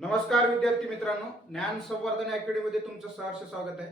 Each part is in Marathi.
नमस्कार विद्यार्थी मित्रांनो ज्ञान संवर्धन अकॅडमीमध्ये तुमचं सहर्ष स्वागत आहे.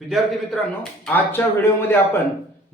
विद्यार्थी मित्रांनो आजच्या व्हिडिओमध्ये आपण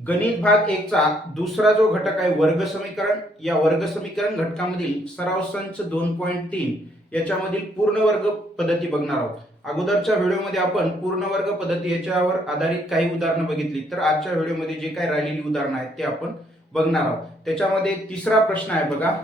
गणित भाग एकचा दुसरा जो घटक आहे वर्ग समीकरण या वर्ग समीकरण घटकामधील सराव संच दोन पॉईंट तीन याच्यामधील पूर्ण वर्ग पद्धती बघणार आहोत. अगोदरच्या व्हिडिओमध्ये आपण पूर्ण वर्ग पद्धती याच्यावर आधारित काही उदाहरणं बघितली. तर आजच्या व्हिडिओमध्ये जे काही राहिलेली उदाहरणं आहेत ते आपण बघणार आहोत. त्याच्यामध्ये तिसरा प्रश्न आहे बघा.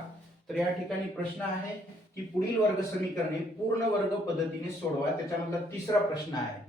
तर या ठिकाणी प्रश्न आहे की पुढील वर्ग समीकरणे पूर्ण वर्ग पद्धतीने सोडवा. त्याच्यामधला तिसरा प्रश्न आहे.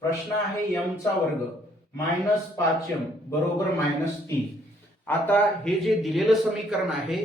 प्रश्न आहे यमचा चा वर्ग. मायनस पाच एम बरोबर मायनस तीन. आता हे जे दिलेलं समीकरण आहे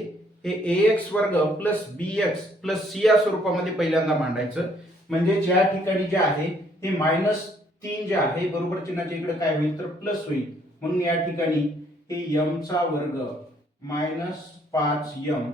हे ए एक्स वर्ग plus B X plus C या स्वरूपामध्ये पहिल्यांदा मांडायचं. म्हणजे ज्या ठिकाणी जे आहे हे मायनस तीन जे आहे बरोबर चिन्हाच्या इकडे काय होईल तर प्लस होईल. म्हणून या ठिकाणी हे यमचा वर्ग मायनस पाच यम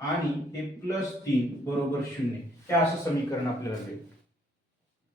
आणि हे प्लस तीन बरोबर शून्य. हे असं समीकरण आपल्याला मिळेल.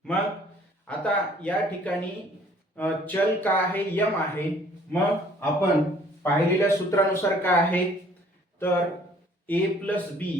मग आता या ठिकाणी चल का आहे यम आहे. मग आपण पाहिलेल्या सूत्रानुसार काय आहे? तर ए प्लस बी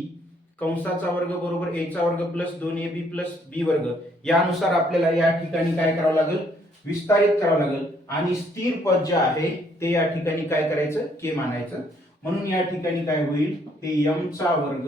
कंसाचा वर्ग बरोबर ए चा वर्ग प्लस दोन ए बी प्लस बी वर्ग. यानुसार आपल्याला या ठिकाणी काय करावं लागेल? विस्तारित करावं लागेल. आणि स्थिर पद जे आहे ते या ठिकाणी काय करायचं? के मानायचं. म्हणून या ठिकाणी काय होईल? हे यम चा वर्ग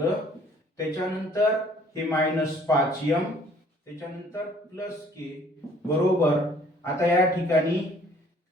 त्याच्यानंतर हे मायनस पाच यम त्याच्यानंतर प्लस के बरोबर. आता या ठिकाणी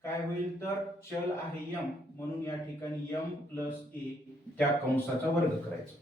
काय होईल तर? चल आहे यम. म्हणून या ठिकाणी यम प्लस ए त्या कंसाचा वर्ग करायचा.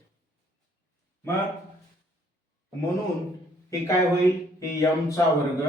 मग म्हणून हे काय होईल? हे यम चा वर्ग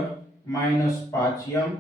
मायनस पाच यम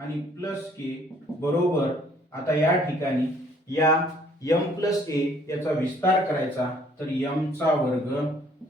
आणि प्लस के बरोबर. आता या ठिकाणी या यम प्लस ए याचा विस्तार करायचा तर यम चा वर्ग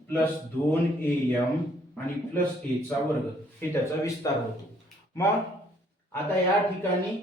प्लस दोन ए यम आणि प्लस ए चा वर्ग हे त्याचा विस्तार होतो. मग आता या ठिकाणी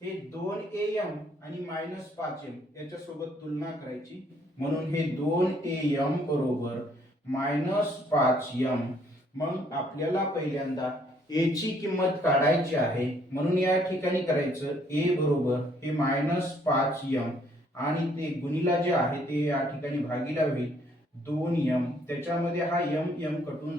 हे दोन ए यम आणि मायनस पाच एम याच्यासोबत तुलना करायची. म्हणून हे दोन ए यम बरोबर मायनस पाच यम मग आपल्याला पहिल्यांदा ए ची किंमत काढायची आहे. म्हणून या ठिकाणी करायचं ए बरोबर हे मायनस पाच यम आणि ते गुणीला जे आहे ते या ठिकाणी भागीला होईल. दोन यम त्याच्यामध्ये हा यम यम कटून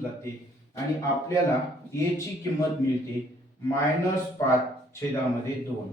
जाते. आणि आपल्याला ए ची किंमत मिळते. मायनस पाच छेदामध्ये दोन.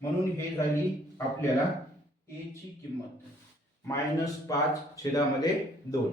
म्हणून हे झाली आपल्याला ए ची किंमत. मायनस पाच छेदामध्ये दोन.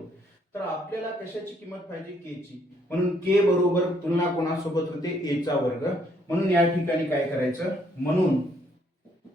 तर आपल्याला कशाची किंमत पाहिजे? के ची. म्हणून के बरोबर तुलना कोणासोबत होते? ए चा वर्ग. म्हणून या ठिकाणी काय करायचं? म्हणून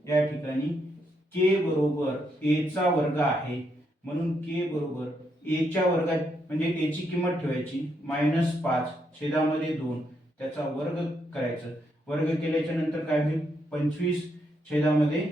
या ठिकाणी के बरोबर एचा वर्ग आहे. म्हणून के बरोबर एच्या वर्गात म्हणजे एची किंमत ठेवायची मायनस पाच छेदामध्ये दोन त्याचा वर्ग करायचं. वर्ग केल्याच्यानंतर काय होईल? पंचवीस छेदामध्ये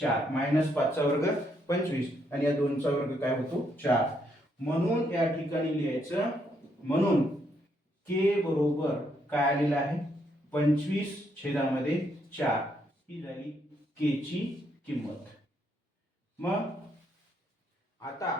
चार मायनस पाचचा वर्ग पंचवीस आणि या दोनचा वर्ग काय होतो? चार. म्हणून या ठिकाणी लिहायचं म्हणून के बरोबर काय आलेलं आहे? पंचवीस छेदामध्ये चार. ही झाली के ची किंमत. मग? आता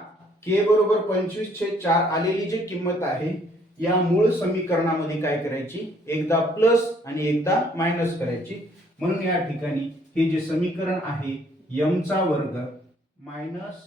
के बरोबर पंचवीस छेद चार आलेली जी किंमत आहे या मूळ समीकरणामध्ये काय करायची? एकदा प्लस आणि एकदा मायनस करायची. म्हणून या ठिकाणी हे जे समीकरण आहे यम चा वर्ग मायनस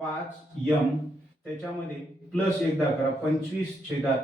पाच यम त्याच्यामध्ये प्लस एकदा करा पंचवीस छेदात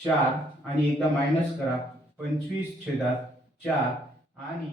चार आणि एकदा मायनस करा पंचवीस छेदात चार. आणि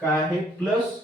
काय आहे? प्लस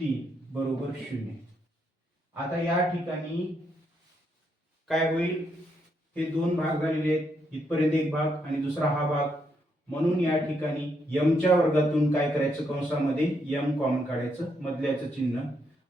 तीन बरोबर शून्य. आता या ठिकाणी काय होईल? हे दोन भाग झालेले आहेत. इथपर्यंत एक भाग आणि दुसरा हा भाग. म्हणून या ठिकाणी यमच्या वर्गातून काय करायचं? कंसामध्ये यम कॉमन काढायचं मधल्याचं चिन्ह.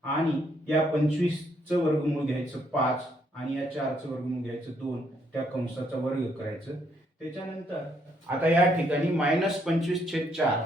आणि या पंचवीसचं वर्गमूळ घ्यायचं पाच आणि या चारचं वर्गमूळ घ्यायचं दोन. त्या कंसाचा वर्ग करायचं. त्याच्यानंतर आता या ठिकाणी मायनस पंचवीस छेद चार.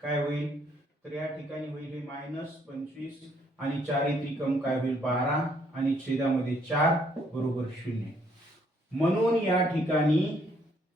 काय होईल? तर या ठिकाणी होईल हे मायनस पंचवीस आणि चारी त्रिकम काय होईल? बारा आणि छेदामध्ये चार बरोबर शून्य. म्हणून या ठिकाणी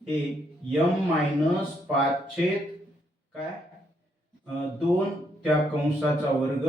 हे यम मायनस पाच छेद काय? दोन त्या कंसाचा वर्ग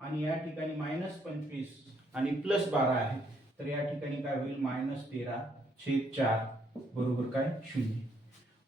आणि या ठिकाणी मायनस पंचवीस आणि प्लस बारा आहे. तर या ठिकाणी काय होईल? मायनस तेरा छेद चार बरोबर काय? शून्य.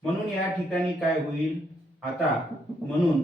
म्हणून या ठिकाणी काय होईल? आता म्हणून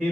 हे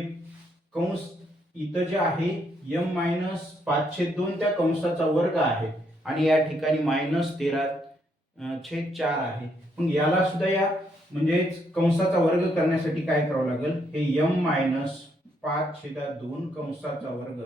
कंस इथं जे आहे यम मायनस पाचशे दोन त्या कंसाचा वर्ग आहे. आणि या ठिकाणी मायनस तेरा छेद चार आहे. पण याला सुद्धा या म्हणजे कंसाचा वर्ग करण्यासाठी काय करावं लागेल? हे यम मायनस पाच छेदा दोन कंसाचा वर्ग.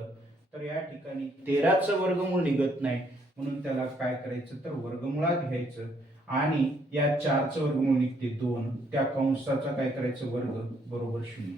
तर या ठिकाणी तेराचं वर्गमूळ निघत नाही. म्हणून त्याला काय करायचं? तर वर्गमुळात घ्यायचं. आणि या चारचं वर्गमूळ निघते दोन. त्या कंसाचा काय करायचं? वर्ग बरोबर शून्य.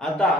आता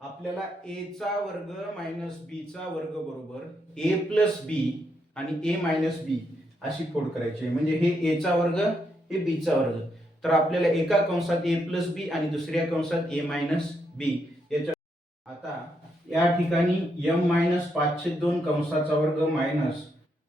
आपल्याला ए चा वर्ग मायनस बी चा वर्ग बरोबर ए प्लस बी आणि ए मायनस बी अशी फोड करायची आहे. म्हणजे हे ए चा वर्ग हे बी चा वर्ग. तर आपल्याला एका कंसात ए प्लस बी आणि दुसऱ्या कंसात ए मायनस बी याच्या आता या ठिकाणी यम मायनस पाचशे दोन कंसाचा वर्ग मायनस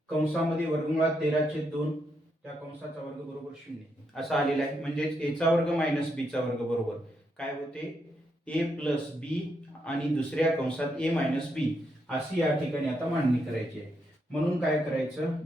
कंसामध्ये वर्गमुळात तेराशे दोन त्या कंसाचा वर्ग बरोबर शून्य. असा आलेला आहे. म्हणजेच एचा वर्ग मायनस बीचा वर्ग बरोबर. काय होते? ए प्लस बी आणि दुसऱ्या कंसात ए मायनस बी अशी या ठिकाणी आता मांडणी करायची आहे. म्हणून काय करायचं?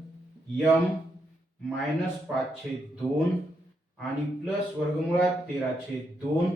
यम मायनस पाचशे दोन आणि प्लस वर्गमुळात तेराशे दोन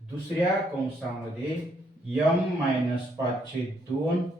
दुसऱ्या कंसामध्ये यम मायनस पाचशे दोन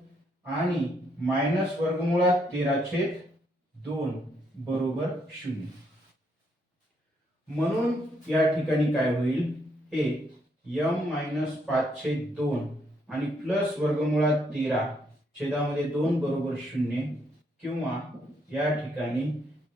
आणि मायनस वर्गमुळात तेराशे दोन बरोबर शून्य. म्हणून या ठिकाणी काय होईल? हे यम मायनस पाचशे दोन आणि प्लस वर्गमुळात तेरा छेदामध्ये दोन बरोबर शून्य किंवा या ठिकाणी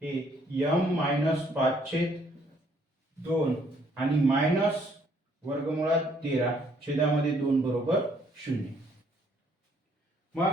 हे यम मायनस पाचशे दोन आणि मायनस वर्गमुळात तेरा छेदामध्ये दोन बरोबर शून्य. मग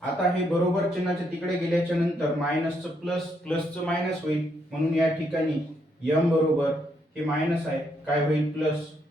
आता हे बरोबर चिन्हाच्या तिकडे गेल्याच्यानंतर मायनसचं प्लस प्लसचं मायनस होईल. म्हणून या ठिकाणी यम बरोबर हे मायनस आहे. काय होईल? प्लस.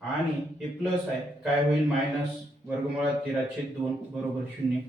आणि हे प्लस आहे. काय होईल? मायनस वर्गमुळात तेराशे दोन बरोबर शून्य.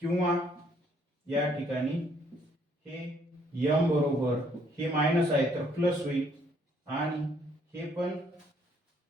किंवा या ठिकाणी हे यम बरोबर हे मायनस आहे तर प्लस होईल. आणि हे पण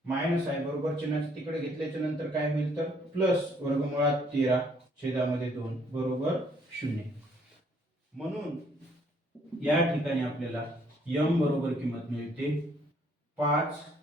मायनस आहे. बरोबर चिन्हाचे तिकडे घेतल्याच्या नंतर काय होईल तर प्लस वर्गमुळात तेरा छेदामध्ये दोन बरोबर शून्य. म्हणून या ठिकाणी आपल्याला यम बरोबर किंमत मिळते. पाच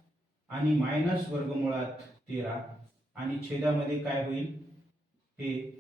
आणि मायनस वर्गमुळात तेरा. आणि छेदामध्ये काय होईल? हे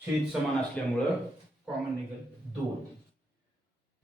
छेद समान असल्यामुळं कॉमन निघेल दोन.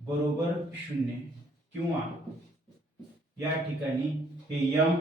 बरोबर शून्य किंवा या ठिकाणी हे यम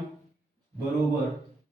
बरोबर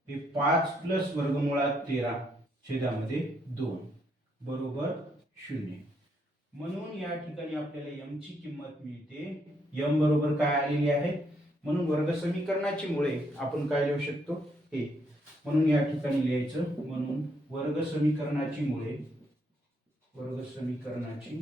हे पाच प्लस वर्गमुळात तेरा छेदामध्ये दोन. बरोबर शून्य. म्हणून या ठिकाणी आपल्याला यम ची किंमत मिळते. यम बरोबर काय आलेली आहे? म्हणून वर्ग समीकरणाची मुळे आपण काय लिहू शकतो? हे. म्हणून या ठिकाणी लिहायचं म्हणून वर्ग समीकरणाची मुळे वर्ग समीकरणाची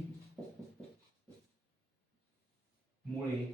मुळे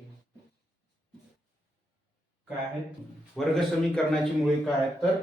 काय आहेत? वर्ग समीकरणाची मुळे काय आहेत? तर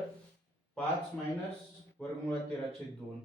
पाच मायनस वर्गमुळात तेराचे दोन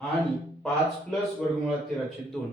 आणि पाच प्लस वर्गमुळात तेराचे दोन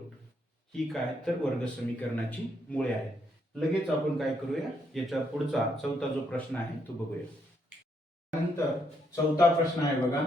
ही काय तर वर्ग समीकरणाची मुळे आहेत. लगेच आपण काय करूया? याच्या पुढचा चौथा जो प्रश्न आहे तो बघूया. त्यानंतर चौथा प्रश्न आहे बघा.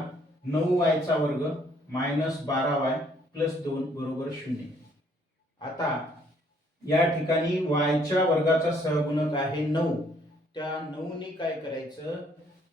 नऊ वायचा वर्ग मायनस बारा वाय प्लस दोन बरोबर शून्य. आता या ठिकाणी वायच्या वर्गाचा सहगुणक आहे नऊ. त्या नऊने काय करायचं?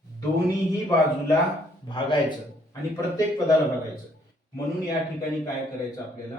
दोन्हीही बाजूला भागायचं आणि प्रत्येक पदाला भागायचं. म्हणून या ठिकाणी काय करायचं आपल्याला?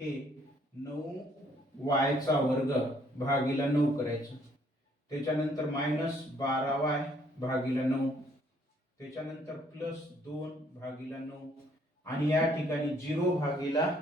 हे नऊ वायचा वर्ग भागीला नऊ करायचं. त्याच्यानंतर मायनस बारा वाय भागीला नऊ. त्याच्यानंतर प्लस दोन भागीला नऊ. आणि या ठिकाणी झिरो भागीला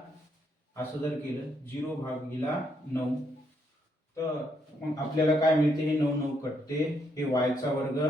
असं जर केलं झिरो भागीला नऊ. तर मग आपल्याला काय मिळते? हे नऊ नऊ कटते. हे वायचा वर्ग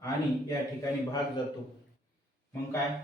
आणि या ठिकाणी भाग जातो. मग काय?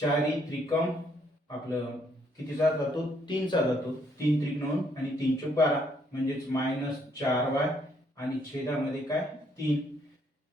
चारी त्रिकम आपलं कितीचा जातो? तीनचा जातो. तीन त्रिक नऊ आणि तीन चौक बारा म्हणजेच मायनस चार वाय आणि छेदामध्ये काय? तीन.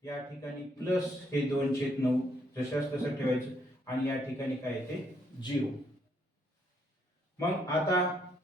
या ठिकाणी प्लस हे दोन छेद नऊ. जशाच तसं ठेवायचं. आणि या ठिकाणी काय येते? झिरो मग आता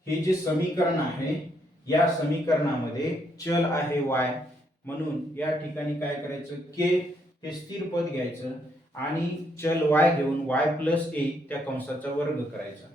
हे जे समीकरण आहे या समीकरणामध्ये चल आहे वाय म्हणून या ठिकाणी काय करायचं? के हे स्थिर पद घ्यायचं. आणि चल वाय घेऊन वाय प्लस ए त्या कंसाचा वर्ग करायचा.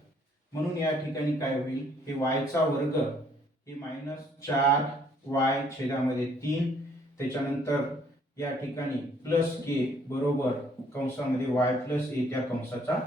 म्हणून या ठिकाणी काय होईल? हे वायचा वर्ग हे मायनस चार वाय छेदामध्ये तीन त्याच्यानंतर या ठिकाणी प्लस के बरोबर कंसामध्ये वाय प्लस ए त्या कंसाचा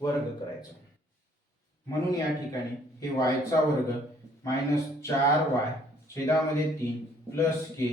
वर्ग करायचा. म्हणून या ठिकाणी हे वायचा वर्ग मायनस चार वाय छेदामध्ये तीन प्लस के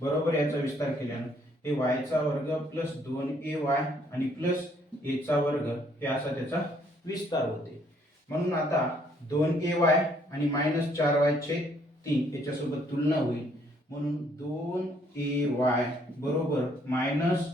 बरोबर याचा विस्तार केल्यानं हे वायचा वर्ग प्लस दोन ए वाय आणि प्लस एचा वर्ग हे असा त्याचा विस्तार होते. म्हणून आता दोन ए वाय आणि मायनस चार वाय छेद तीन याच्यासोबत तुलना होईल. म्हणून दोन ए वाय बरोबर मायनस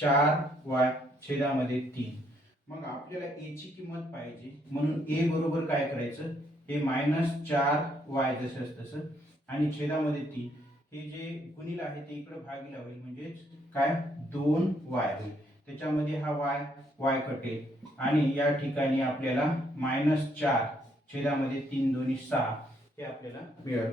चार वाय छेदामध्ये तीन. मग आपल्याला ए ची किंमत पाहिजे. म्हणून ए बरोबर काय करायचं? हे मायनस चार वाय जसंच तसं आणि छेदामध्ये तीन. हे जे गुणिल आहे ते इकडं भागीला होईल. म्हणजेच काय? दोन वाय होईल. त्याच्यामध्ये हा वाय वाय कटेल. आणि या ठिकाणी आपल्याला मायनस चार छेदामध्ये तीन दोन्ही सहा हे आपल्याला मिळेल.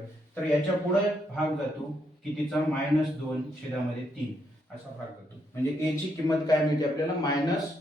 तर याच्यापुढे भाग जातो कितीचा? मायनस दोन छेदामध्ये तीन असा भाग जातो. म्हणजे ए ची किंमत काय मिळते आपल्याला? मायनस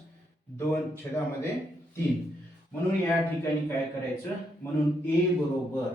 दोन छेदामध्ये तीन. म्हणून या ठिकाणी काय करायचं? म्हणून ए बरोबर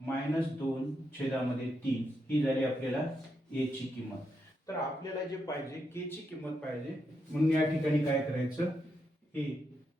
मायनस दोन छेदामध्ये तीन ही झाली आपल्याला ए ची किंमत. तर आपल्याला जे पाहिजे के ची किंमत पाहिजे. म्हणून या ठिकाणी काय करायचं? हे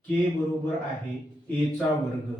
के बरोबर आहे ए चा वर्ग.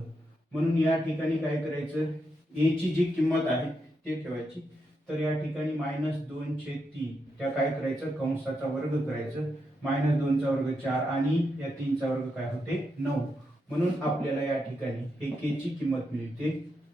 म्हणून या ठिकाणी काय करायचं? ए ची जी किंमत आहे ते ठेवायची. तर या ठिकाणी मायनस दोन तीन. त्या काय करायचं? कंसाचा वर्ग करायचं. मायनस दोनचा वर्ग चार आणि या तीनचा वर्ग काय होते? नऊ. म्हणून आपल्याला या ठिकाणी हे के ची किंमत मिळते.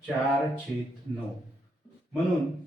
चार छेद नऊ. म्हणून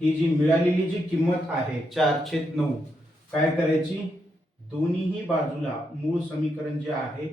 ही जी मिळालेली जी किंमत आहे चार छेद नऊ काय करायची? दोन्हीही बाजूला मूळ समीकरण जे आहे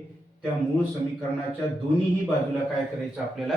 त्या मूळ समीकरणाच्या दोन्हीही बाजूला काय करायचं आपल्याला?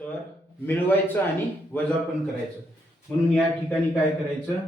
तर मिळवायचं आणि वजा पण करायचं. म्हणून या ठिकाणी काय करायचं?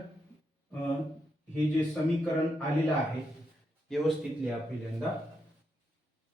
हे जे समीकरण आलेलं आहे व्यवस्थित लिहा पहिल्यांदा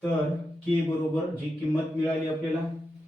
तर के बरोबर जी किंमत मिळाली आपल्याला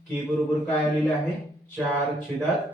के बरोबर काय आलेलं आहे? चार छेदात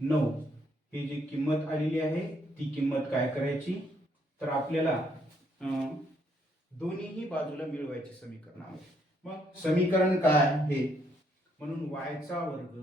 नऊ. ही जी किंमत आलेली आहे ती किंमत काय करायची? तर आपल्याला दोन्हीही बाजूला मिळवायचे समीकरणामध्ये मग समीकरण काय हे? म्हणून वायचा वर्ग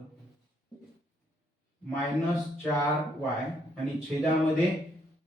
मायनस चार वाय आणि छेदामध्ये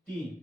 तीन.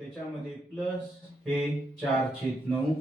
त्याच्यामध्ये प्लस हे चार छेद नऊ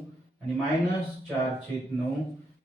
आणि मायनस चार छेद नऊ.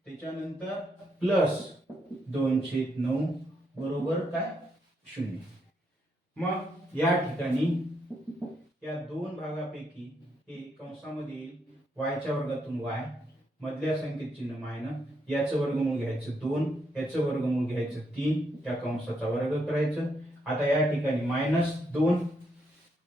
त्याच्यानंतर प्लस दोन छेद नऊ. बरोबर काय? शून्य. मग या ठिकाणी या दोन भागापैकी हे कंसामध्ये येईल. वायच्या वर्गातून वाय मधल्या संख्येत चिन्ह मायनस याचं वर्गमूळ घ्यायचं दोन याचं वर्गमूळ घ्यायचं तीन त्या कंसाचा वर्ग करायचं. आता या ठिकाणी मायनस दोन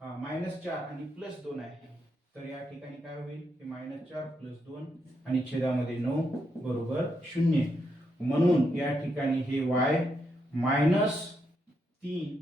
मायनस चार आणि प्लस दोन आहे. तर या ठिकाणी काय होईल? हे मायनस चार प्लस दोन आणि छेदामध्ये नऊ बरोबर शून्य. म्हणून या ठिकाणी हे वाय मायनस तीन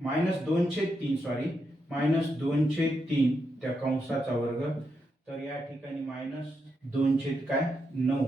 मायनस दोनशे तीन सॉरी मायनस दोनशे तीन त्या कंसाचा वर्ग. तर या ठिकाणी मायनस दोनशे काय? नऊ.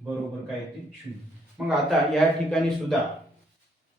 बरोबर काय येते? शून्य. मग आता या ठिकाणी सुद्धा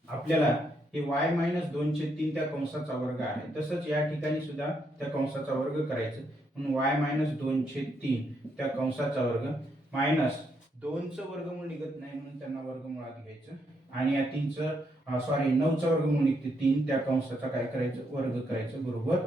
आपल्याला हे वाय मायनस दोनशे तीन त्या कंसाचा वर्ग आहे. तसंच या ठिकाणी सुद्धा त्या कंसाचा वर्ग करायचं. म्हणून वाय मायनस दोनशे तीन त्या कंसाचा वर्ग. मायनस दोनचं वर्गमूळ निघत नाही म्हणून त्यांना वर्गमुळात घ्यायचं. आणि या तीनचं सॉरी नऊचा वर्ग म्हणून निघते. तीन त्या कंसाचा काय करायचं? वर्ग करायचं. बरोबर?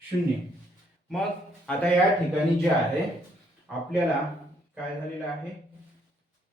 शून्य. मग आता या ठिकाणी जे आहे आपल्याला काय झालेलं आहे?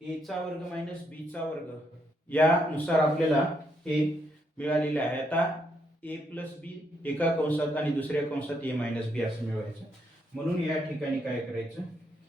ए चा वर्ग मायनस बी चा वर्ग. यानुसार आपल्याला हे मिळालेले आहे. आता ए प्लस बी एका कंसात आणि दुसऱ्या कंसात ए मायनस बी असं मिळवायचं. म्हणून या ठिकाणी काय करायचं?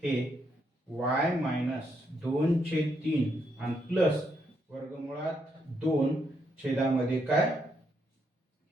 हे वाय मायनस दोन छेद तीन आणि प्लस वर्गमुळात दोन छेदामध्ये काय?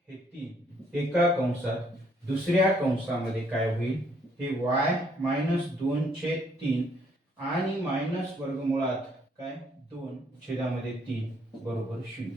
हे तीन. एका कंसात दुसऱ्या कंसामध्ये काय होईल? हे वाय मायनस दोन छेद तीन आणि मायनस वर्गमुळात काय? दोन छेदामध्ये तीन बरोबर शून्य.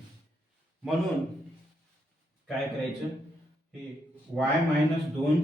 म्हणून काय करायचं? हे वाय मायनस दोन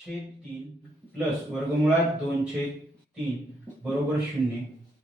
छेद तीन प्लस वर्गमुळात दोन छेद तीन बरोबर शून्य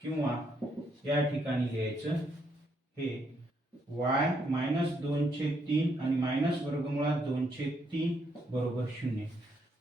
किंवा या ठिकाणी लिहायचं हे वाय मायनस दोन छेद तीन आणि मायनस वर्गमुळात दोन छेद तीन बरोबर शून्य.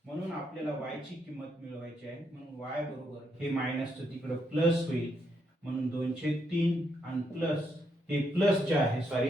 म्हणून आपल्याला वायची किंमत मिळवायची आहे. म्हणून वाय बरोबर हे मायनसचं तिकडं प्लस होईल. म्हणून दोनशे तीन आणि प्लस हे प्लस जे आहे सॉरी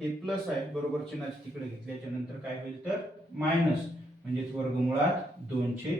हे प्लस आहे. बरोबर चिन्हाचे तिकडे घेतल्याच्या नंतर काय होईल तर मायनस म्हणजेच वर्गमुळात दोनशे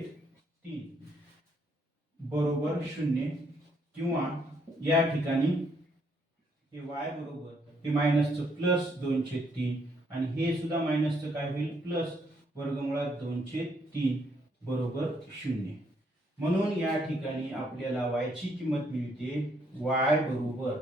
तीन बरोबर शून्य. किंवा या ठिकाणी हे वाय बरोबर हे मायनसचं प्लस दोनशे तीन. आणि हे सुद्धा मायनसचं काय होईल? प्लस वर्गमुळात दोनशे तीन बरोबर शून्य. म्हणून या ठिकाणी आपल्याला वायची किंमत मिळते वाय बरोबर.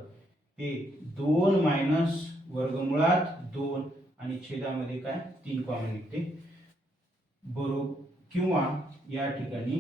हे दोन मायनस वर्गमुळात दोन आणि छेदामध्ये काय? तीन कॉमन निघते. बरोबर किंवा या ठिकाणी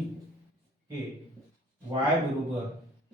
हे वाय बरोबर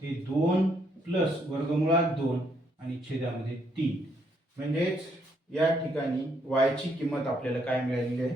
ते दोन प्लस वर्गमुळात दोन आणि छेदामध्ये तीन. म्हणजेच या ठिकाणी वायची किंमत आपल्याला काय मिळालेली आहे?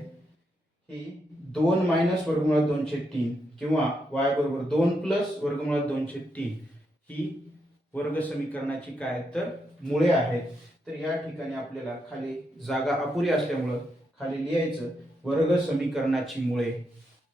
ही दोन मायनस वर्गमुळात दोनशे तीन किंवा वाय बरोबर दोन प्लस वर्गमुळात दोनशे तीन ही वर्ग समीकरणाची काय तर मुळे आहेत. तर या ठिकाणी आपल्याला खाली जागा अपुरी असल्यामुळं खाली लिहायचं वर्ग समीकरणाची मुळे.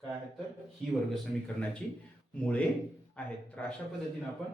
काय तर? ही वर्ग समीकरणाची मुळे आहेत. तर अशा पद्धतीने आपण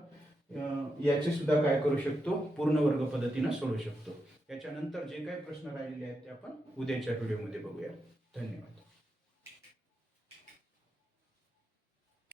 याचे सुद्धा काय करू शकतो? पूर्ण वर्ग पद्धतीनं सोडवू शकतो. याच्यानंतर जे काही प्रश्न राहिलेले आहेत ते आपण उद्याच्या व्हिडिओमध्ये बघूया. धन्यवाद.